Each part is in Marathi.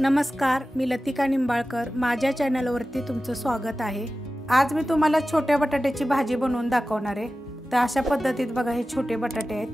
नमस्कार मी लतिका निंबाळकर. माझ्या चॅनलवरती तुमचं स्वागत आहे. आज मी तुम्हाला छोट्या बटाट्याची भाजी बनवून दाखवणार आहे. तर अशा पद्धतीत बघा हे छोटे बटाटे आहेत.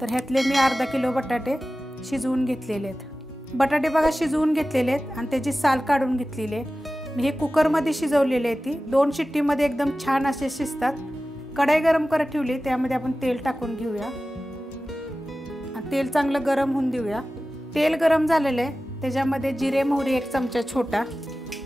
तर ह्यातले मी अर्धा किलो बटाटे शिजवून घेतलेले आहेत. बटाटे बघा शिजवून घेतलेले आहेत आणि त्याची साल काढून घेतलेली आहे. मी हे कुकरमध्ये शिजवलेली आहे ती. दोन शिट्टीमध्ये एकदम छान असे शिजतात. कढाई गरम करत ठेवली त्यामध्ये आपण तेल टाकून घेऊया. आणि तेल चांगलं गरम होऊन देऊया. तेल गरम झालेलं आहे. त्याच्यामध्ये जिरे मोहरी एक चमचा छोटा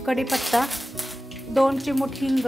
कढीपत्ता दोन चिमूट हिंग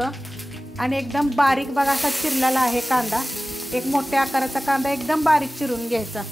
आणि एकदम बारीक बघा असा चिरलेला आहे कांदा. एक मोठ्या आकाराचा कांदा एकदम बारीक चिरून घ्यायचा.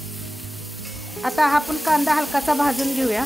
आता हा आपण कांदा हलकासा भाजून घेऊया.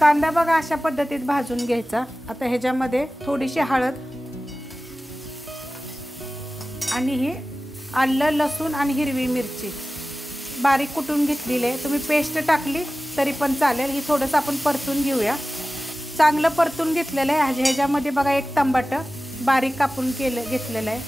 कांदा बघा अशा पद्धतीत भाजून घ्यायचा. आता ह्याच्यामध्ये थोडीशी हळद आणि ही आलं लसूण आणि हिरवी मिरची बारीक कुटून घेतलेली आहे. तुम्ही पेस्ट टाकली तरी पण चालेल. ही थोडंसं आपण परतून घेऊया. चांगलं परतून घेतलेलं आहे. ह्याच्या ह्याच्यामध्ये बघा एक तंबाटं बारीक कापून केलं घेतलेलं आहे.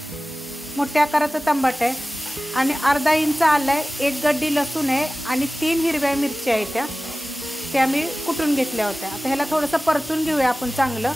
मोठ्या आकाराचं तंबाट आहे. आणि अर्धा इंच आलं आहे एक गड्डी लसूण आहे आणि तीन हिरव्या मिरच्या आहेत त्या. त्या मी कुटून घेतल्या होत्या. आता ह्याला थोडंसं परतून घेऊया आपण चांगलं.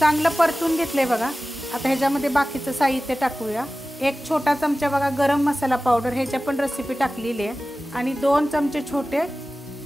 चांगलं परतून घेतलं आहे बघा. आता ह्याच्यामध्ये बाकीचं साहित्य टाकूया. एक छोटा चमचा बघा गरम मसाला पावडर. ह्याच्या पण रेसिपी टाकलेली आहे. आणि दोन चमचे छोटे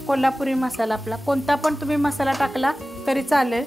कोल्हापुरी मसाला आपला. कोणता पण तुम्ही मसाला टाकला तरी चालेल.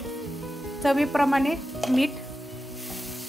चवीप्रमाणे मीठ.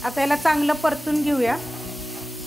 आता याला चांगलं परतून घेऊया.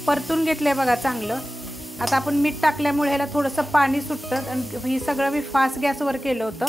परतून घेतलं आहे बघा चांगलं. आता आपण मीठ टाकल्यामुळे ह्याला थोडंसं पाणी सुटतं आणि हे सगळं मी फास्ट गॅसवर केलं होतं.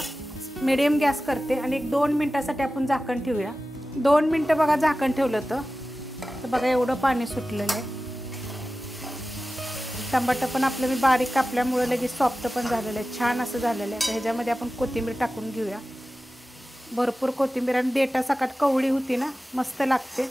मिडियम गॅस करते आणि एक दोन मिनटासाठी आपण झाकण ठेवूया. दोन मिनटं बघा झाकण ठेवलं होतं. तर बघा एवढं पाणी सुटलेलं आहे. टमाटर पण आपलं मी बारीक कापल्यामुळं लगेच सॉफ्ट पण झालेलं आहे. छान असं झालेलं आहे. तर ह्याच्यामध्ये आपण कोथिंबीर टाकून घेऊया. भरपूर कोथिंबीर आणि देटा सकाट कवळी होती ना मस्त लागते.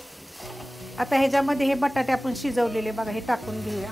आता ह्याच्यामध्ये हे बटाटे आपण शिजवलेले बघा हे टाकून घेऊया.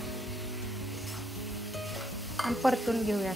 आणि परतून घेऊया.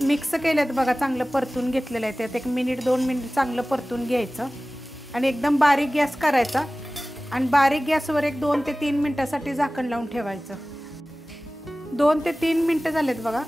मिक्स केलेत बघा चांगलं परतून घेतलेलं आहे. त्यात एक मिनिट दोन मिनिट चांगलं परतून घ्यायचं. आणि एकदम बारीक गॅस करायचा. आणि बारीक गॅसवर एक दोन ते तीन मिनटासाठी झाकण लावून ठेवायचं. दोन ते तीन मिनटं झालेत बघा.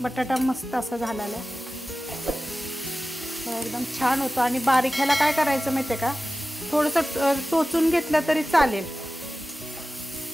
बटाटा मस्त असा झालेला एकदम छान होतं. आणि बारीक ह्याला काय करायचं माहिती आहे का? थोडंसं टोचून घेतलं तरी चालेल.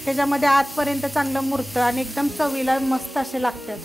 त्याच्यामध्ये आतपर्यंत चांगलं मुरतं आणि एकदम चवीला मस्त असे लागतात.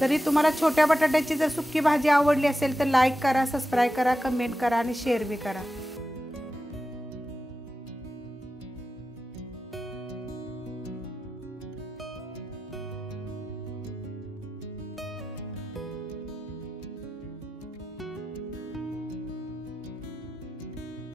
जरी तुम्हाला छोट्या बटाट्याची जर सुक्की भाजी आवडली असेल तर लाईक करा सबस्क्राईब करा कमेंट करा आणि शेअर बी करा.